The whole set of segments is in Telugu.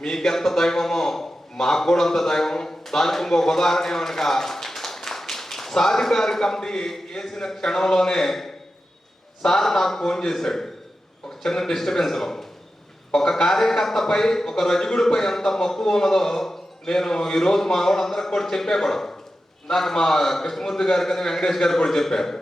మీకెంత దైవమో మాకు కూడా అంత దైవం దానికి ఇంకొక ఉదాహరణ ఏమనగా సాధికారి కమిటీ వేసిన క్షణంలోనే సార్ నాకు ఫోన్ చేశాడు. ఒక చిన్న డిస్టర్బెన్స్లో ఒక కార్యకర్తపై ఒక రజకుడిపై ఎంత మక్కువ ఉన్నదో నేను ఈరోజు మా వాళ్ళందరికి కూడా చెప్పే కూడా. నాకు మా కృష్ణమూర్తి గారి కింద వెంకటేష్ గారు కూడా చెప్పారు.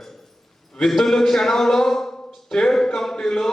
విధులు క్షణంలో స్టేట్ కమిటీలో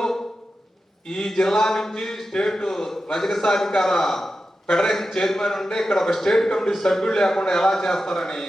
ఈ జిల్లా నుంచి స్టేట్ రజక సాధికార ఫెడరేషన్ చైర్మన్ ఉంటే ఇక్కడ ఒక స్టేట్ కమిటీ సభ్యులు లేకుండా ఎలా చేస్తారని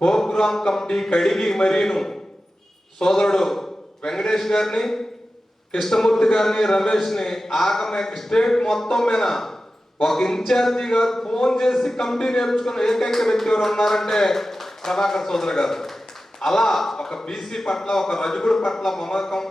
ప్రోగ్రామ్ కమిటీ కడిగి మరీను సోదరుడు వెంకటేష్ గారిని కృష్ణమూర్తి గారిని రమేష్ని ఆగమే స్టేట్ మొత్తం మీద ఒక ఇన్ఛార్జి గారు ఫోన్ చేసి కమిటీ నేర్చుకున్న ఏకైక వ్యక్తి ఎవరు ఉన్నారంటే ప్రభాకర్ సోదరు గారు. అలా ఒక బీసీ పట్ల ఒక రజకుడు పట్ల మమకం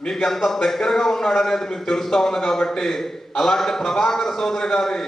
మీకు ఎంత దగ్గరగా ఉన్నాడనేది మీకు తెలుస్తా ఉంది కాబట్టి అలాంటి ప్రభాకర సోదరి గారి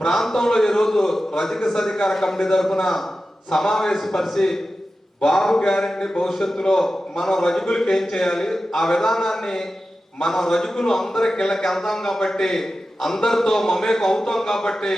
ప్రాంతంలో ఈరోజు రజక సధికార కమిటీ తరఫున సమావేశపరిచి బాబు గ్యారంటీ భవిష్యత్తులో మనం రజకులకి ఏం చేయాలి? ఆ విధానాన్ని మన రజకులు అందరికి ఇళ్ళకి వెళ్తాం కాబట్టి అందరితో మమేకం అవుతాం కాబట్టి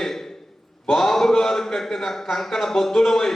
బాబు గారు కట్టిన కంకణ బొద్దులమై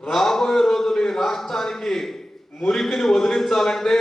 రాబోయే రోజులు ఈ రాష్ట్రానికి మురికిని వదిలించాలంటే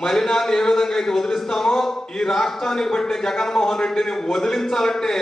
మలినాన్ని ఏ విధంగా అయితే వదిలిస్తామో ఈ రాష్ట్రానికి బట్టే జగన్మోహన్ రెడ్డిని వదిలించాలంటే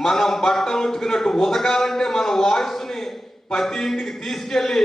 మనం బట్టలు ఉతుకున్నట్టు ఉతకాలంటే మన వాయిస్ని ప్రతి ఇంటికి తీసుకెళ్ళి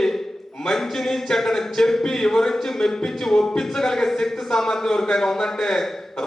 మంచిని చెడ్డని చెప్పి వివరించి మెప్పించి ఒప్పించగలిగే శక్తి సామర్థ్యం ఎవరికైనా ఉందంటే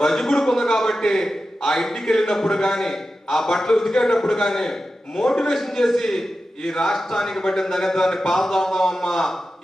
రజుగుడికి ఉంది కాబట్టి ఆ ఇంటికి వెళ్ళినప్పుడు కానీ ఆ బట్టలు ఉతికేటప్పుడు కానీ మోటివేషన్ చేసి ఈ రాష్ట్రానికి పట్టిన దరిద్రాన్ని పాల్దామమ్మా.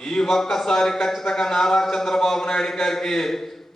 ఈ ఒక్కసారి ఖచ్చితంగా నారా చంద్రబాబు నాయుడు గారికి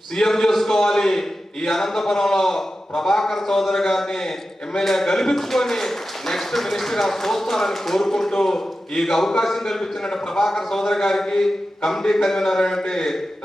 సీఎం చేసుకోవాలి. ఈ అనంతపురంలో ప్రభాకర్ చౌదరి గారిని ఎమ్మెల్యే గెలిపించుకొని నెక్స్ట్ మినిస్టర్గా చూస్తారని కోరుకుంటూ ఈ అవకాశం కల్పించిన ప్రభాకర్ చౌదరి గారికి కమిటీ కన్వీనర్ అంటే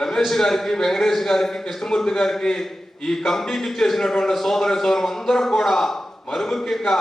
రమేష్ గారికి వెంకటేష్ గారికి కృష్ణమూర్తి గారికి ఈ కమిటీకి ఇచ్చేసినటువంటి సోదరి సోదరు అందరూ కూడా మరి ముఖ్యంగా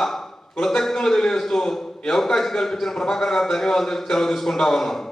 కృతజ్ఞతలు తెలియజేస్తూ ఈ అవకాశం కల్పించిన ప్రభాకర్ గారు ధన్యవాదాలు సెలవు తీసుకుంటా ఉన్నాను